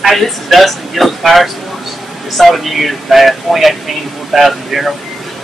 Hey, this is Dustin Gillis Power Sports. Just saw the new that 2018 4000 General.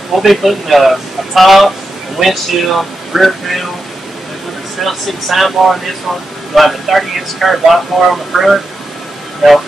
We'll be putting a, a top, a windshield, rear grill, we'll put a Stealth 6 soundbar on this one. We'll have a 30 inch curved block bar on the front. You know,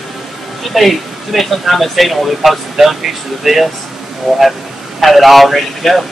should be, should be sometime this evening we'll be posting done pictures of this. And we'll have, have it all ready to go.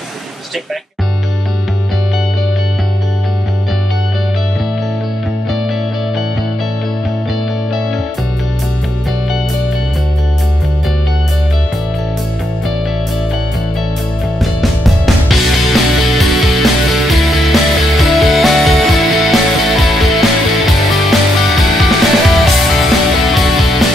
Check back.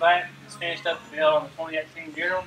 Back. Just finished up the build on the 2018 General.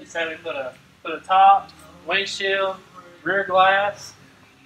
You said we put a put a top, windshield, rear glass.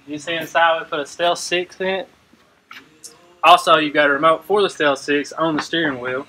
You see inside we put a Stealth 6 in it. Also, you've got a remote for the Stealth 6 on the steering wheel.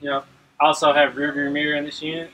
You know, also have rear view mirror in this unit.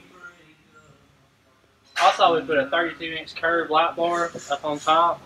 Also, we put a 32 inch curved light bar up on top.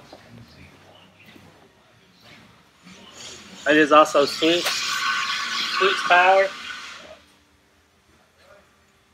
It is also switch, switch power.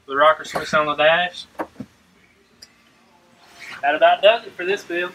The rocker switch on the dash. That about does it for this build.